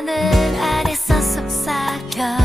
하늘 아래서 속삭여.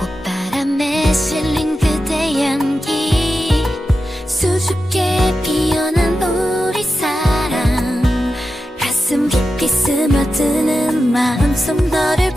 꽃바람에 실린 그대 향기. 수줍게 피어난 우리 사랑. 가슴 깊이 스며드는 마음속 너를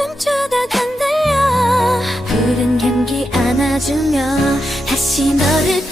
춤추다 흔들려. 푸른 향기 안아주며 다시 너를